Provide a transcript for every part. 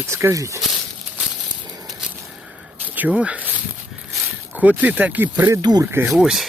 От скажіть. Чого? Коти такі придурки, ось.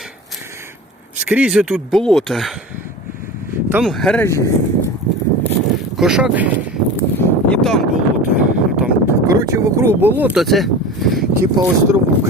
Скрізь тут болото. Там гаражі. Кошак і там болото. Там, коротше, вокруг болото це типа островок.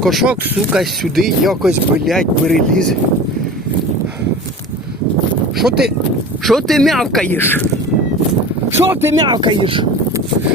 Кошак, сука, сюди якось, блядь, переліз. Що ти? Що ти мявкаєш? Що ти мявкаєш?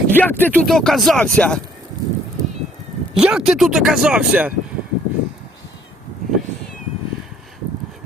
Як ти тут оказався? Як ти тут оказався?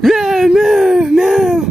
Мяу, мяу, мяу.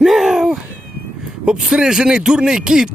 Мяу. Обстрижений дурний кіт.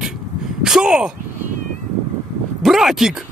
Що? Братік!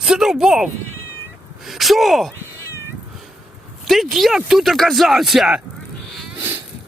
Задовбав! Що? Ти як тут оказався?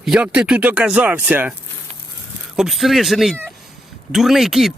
Як ти тут оказався? Обстрижений дурний кіт.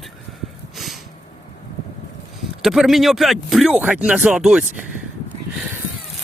Тепер мені опять брьохать назад ось.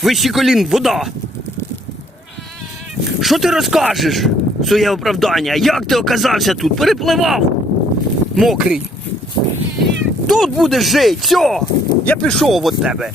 Вищий колін, вода. Що ти розкажеш? Своє оправдання. Як ти оказався тут? Перепливав. Мокрий. Тут будеш жити. Все. Я пішов від тебе.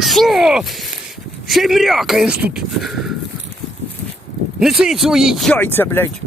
Що? Ще й мрякаєш тут. Неси свої яйця, блядь.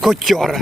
Котяра.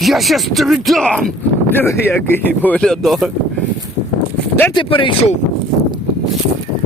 Я щас тобі дам. Диви, який виглядає. Де ти перейшов?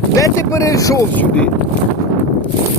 Де ти перейшов сюди?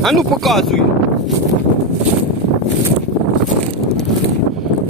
Ану показуй.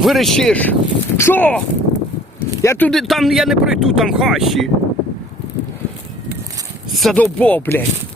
Вирішиш. Що? Я туди, там я не пройду, там хащі. Задовбав, блядь.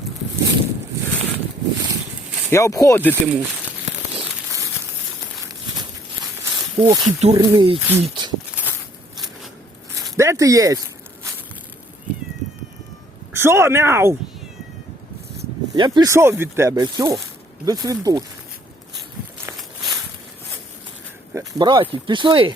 Я обходитиму. Ох, і дурний кіт. Де ти є? Що, мяу? Я пішов від тебе, все, до свідос. Братик, пішли.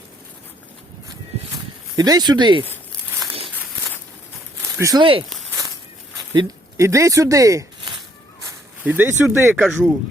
Іди сюди. Пішли. Іди сюди. Іди сюди, кажу.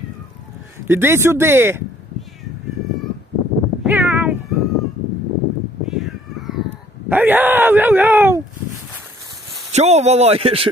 Іди сюди. Мяу. Ау, ау, ау. Чого волаєш?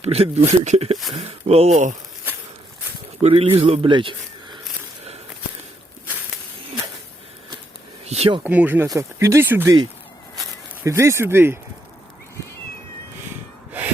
Придурки. Вало. Перелізло, блядь. Як можна так? Іди сюди. Іди сюди.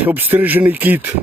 Обстрижений кіт.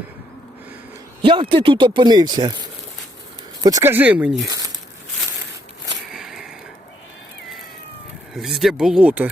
Як ти тут опинився? От скажи мені. Везде болото.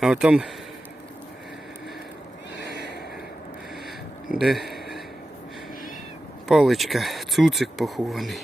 А от там де паличка, цуцик похований.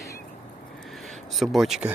Собачка.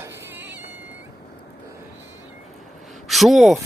Що?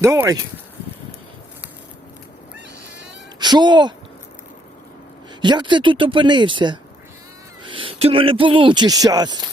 Давай. Що? Як ти тут опинився? Ти мене получиш зараз.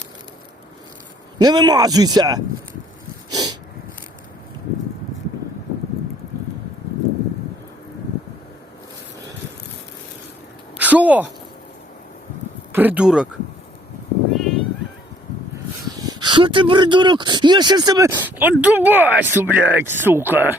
Не вимазуйся. Що? Придурок. Що ти, придурок? Я щас тебе отдубасю, блядь, сука.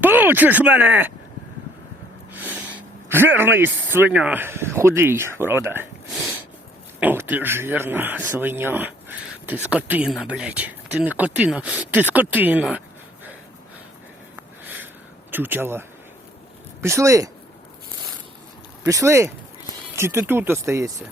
Получиш мене. Жирний свиня. Худий, правда. Ох ти жирна свиня. Ти скотина, блядь. Ти не котина, ти скотина. Чучала. Пішли. Пішли. Чи ти тут остаєшся?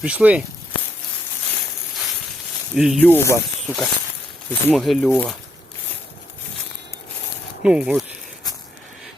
Пішли. Льова, сука. З Могильова. Ну от.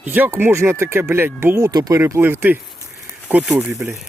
Як можна таке, блядь, болото перепливти котові, блядь?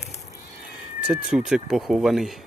Це цуцик похований.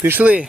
Пішли.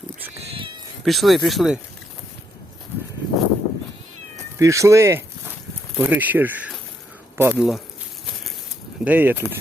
Цуцик. Пішли, пішли. Пішли. Порищеш, падла. Де я тут?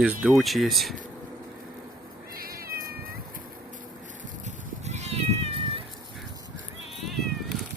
Гніздо чиєсь.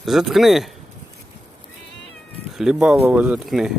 Заткни. Хлібалово заткни.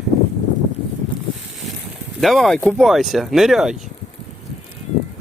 Давай, купайся, ниряй.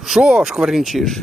Що шкварничиш?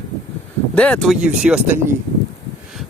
Де твої всі остальні?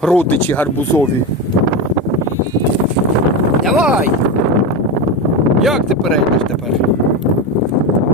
Родичі гарбузові. Давай! Як ти перейдеш тепер?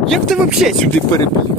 Як ти взагалі сюди переплив?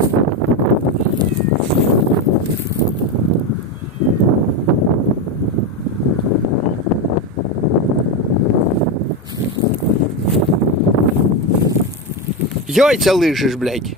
Яйця лижеш, блядь.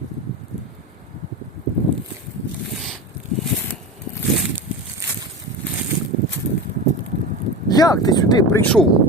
Як ти сюди прийшов?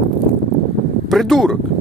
Придурок.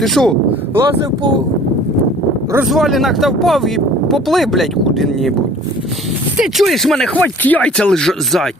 Ти що, лазив по розвалінах та впав і поплив, блядь, куди-небудь. Ти чуєш мене, хвать яйця лежать.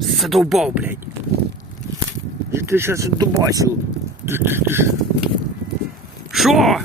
Задовбав, блядь. Ти зараз дубасив. Що?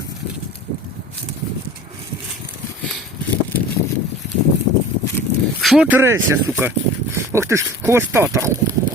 Що треся, сука? Ох ти ж хвостата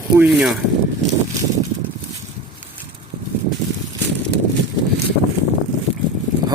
хуйня.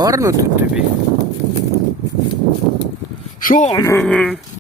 Гарно тут тобі. Що?